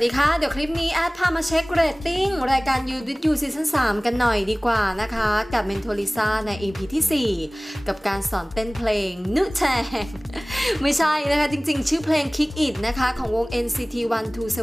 วัสดีค่ะ เดี๋ยวคลิปนี้แอดพามาเช็คเรตติ้งรายการ You with You Season 3กันหน่อยดีกว่านะคะ กับเมนโทลิซ่าใน EP ที่ 4 กับการสอนเต้นเพลงนึแชงไม่ใช่นะคะ จริงๆ ชื่อเพลง Kick It นะคะ ของวง NCT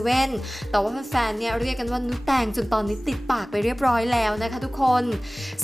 127 แต่ว่าแฟนๆเนี่ยเรียกกันว่านุแตงจนตอนนี้ติดปากไปเรียบร้อยแล้วนะคะทุกคน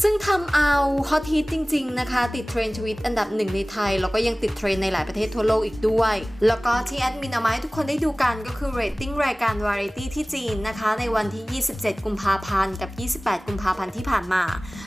ซึ่งทำเอาฮอตฮิตจริง ๆ นะคะ ติดเทรนด์ทวิตอันดับหนึ่งในไทย แล้วก็ยังติดเทรนด์ในหลายประเทศทั่วโลกอีกด้วย แล้วก็ที่แอดมินเอามาให้ทุกคนได้ดูกันก็คือเรตติ้งรายการวาไรตี้ที่จีนนะคะ ในวันที่ 27 กุมภาพันธ์กับ 28 กุมภาพันธ์ที่ผ่านมา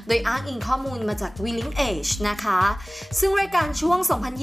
โดยอ้างอิงข้อมูลมาจาก Willing Age นะคะ ซึ่งรายการช่วง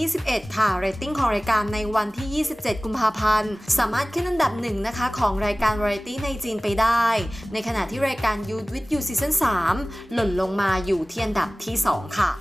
2021 ค่ะเรตติ้งของรายการในวันที่ 27 กุมภาพันธ์ สามารถขึ้นอันดับหนึ่งนะคะของรายการวาไรตี้ในจีนไปได้ ในขณะที่รายการ You with You Season 3 หล่นลงมาอยู่ที่อันดับที่ 2 ค่ะ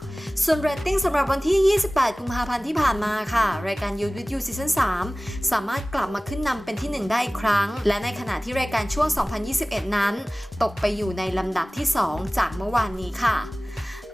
ส่วนเรตติ้งสำหรับวันที่ 28 กุมภาพันธ์ที่ผ่านมาค่ะ รายการ You with You Season 3 สามารถกลับมาขึ้นนำเป็นที่ 1 ได้อีกครั้งและในขณะที่รายการช่วง 2021 นั้น ตกไปอยู่ในลำดับที่ 2 จากเมื่อวานนี้ค่ะ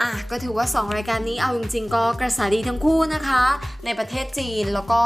อะก็ถือว่า 2 รายการนี้เอาจริงๆ ก็กระแสดีทั้งคู่นะคะ ในประเทศจีนแล้วก็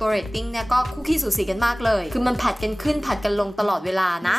ตัวเรตติ้งเนี่ยก็คู่ขี้สูสีกันมากเลย คือมันผัดกันขึ้นผัดกันลงตลอดเวลานะ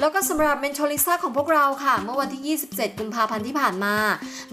แล้วก็สำหรับเมน t ลิซ่าของพวกเราค่ะ เมื่อวันที่ 27 กุมภาพันธ์ที่ผ่านมา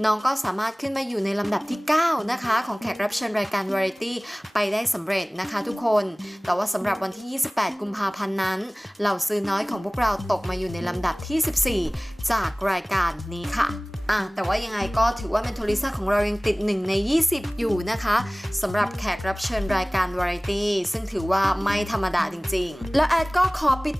น้องก็สามารถขึ้นมาอยู่ในลำดับที่ 9 นะคะ ของแขกรับเชิญรายการวาไรตี้ไปได้สำเร็จนะคะทุกคน แต่ว่าสำหรับวันที่ 28 กุมภาพันธ์นั้น เหล่าซื้อน้อยของพวกเราตกมาอยู่ในลำดับที่ 14 จากรายการนี้ค่ะ อะแต่ว่ายังไงก็ถือว่าเมน t ลิซ่าของเรายังติด 1 ใน 20 อยู่นะคะสำหรับแขกรับเชิญรายการวาไรตี้ซึ่งถือว่าไม่ธรรมดาจริง ๆ แล้วแอดก็ขอปิด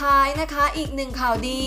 ท้ายนะคะ อีกหนึ่งข่าวดี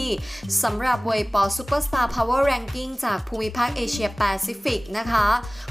สำหรับเวยปอซูเปอร์สตาร์พาวเวอร์แรงกิ้งจากภูมิภาคเอเชียแปซิฟิกนะคะ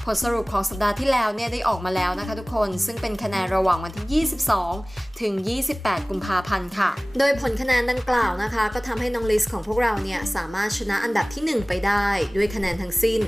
ผลสรุปของสัปดาห์ที่แล้วเนี่ยได้ออกมาแล้วนะคะทุกคนซึ่งเป็นคะแนนระหว่างวันที่ 22 ถึง 28 กุมภาพันธ์ค่ะ โดยผลคะแนนดังกล่าวนะคะ ก็ทำให้น้องลิสของพวกเราเนี่ย สามารถชนะอันดับที่ 1 ไปได้ ด้วยคะแนนทั้งสิ้น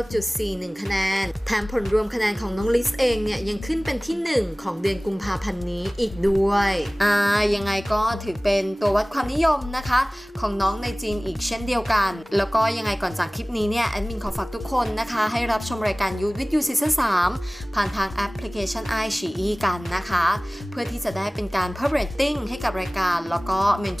79.41 คะแนน แถมผลรวมคะแนนของน้องลิสเองเนี่ย ยังขึ้นเป็นที่ 1 ของเดือนกุมภาพันธ์นี้อีกด้วยอ่ายังไงก็ถือเป็นตัววัดความนิยมนะคะ ของน้องในจีนอีกเช่นเดียวกัน แล้วก็ยังไงก่อนจากคลิปนี้เนี่ยแอดมินขอฝากทุกคนนะคะ ให้รับชมรายการ You with You Season 3ผ่านทางแอปพลิเคชัน i อ e กันนะคะเพื่อที่จะได้เป็นการเพิ่มเรตติ้งให้กับรายการ แล้วก็เมนโ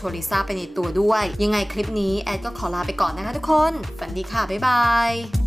ชริซ่าไปในตัวด้วย ยังไงคลิปนี้แอดก็ขอลาไปก่อนนะคะทุกคน ฝันดีค่ะ บ๊ายบาย